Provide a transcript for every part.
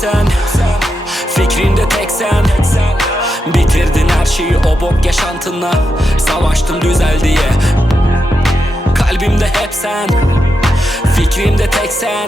sen. Fikrinde tek sen. Bitirdin her şeyi o bok yaşantına. Savaştım düzel diye. Kalbimde hep sen. Fikrimde tek sen.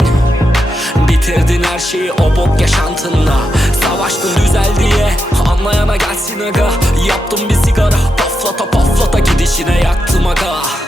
Bitirdin her şeyi o bok yaşantınla Savaştın düzel diye. Anlayana gelsin aga. Yaptım bir sigara. Paflata paflata gidişine yaktım aga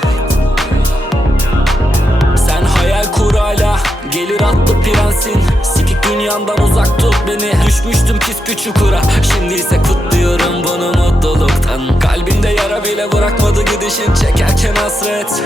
Gelir attı prensin. Sikik dünyandan uzak tut beni. Düşmüştüm pis bir çukura. Şimdi ise kutluyorum bunu mutluluktan. Kalbimde yara bile bırakmadı gidişin Çekerken hasret.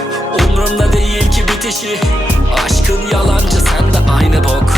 Umrumda değil ki bitişi. Aşkın yalancı sen de aynı bok.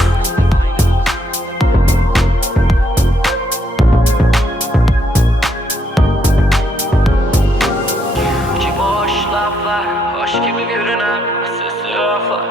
Ki boş laflar? Hoş gibi görünen Süslü laflar.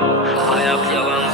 Hayat büyük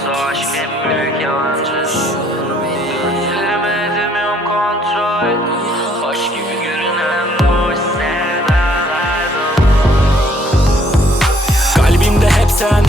Kalbimde hep sen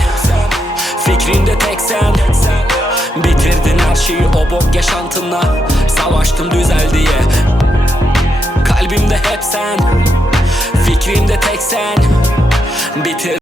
Fikrinde tek sen. Bitirdin her şeyi o bok yaşantına. Savaştım düzel diye. Kalbimde hep sen Fikrimde tek sen. Bitir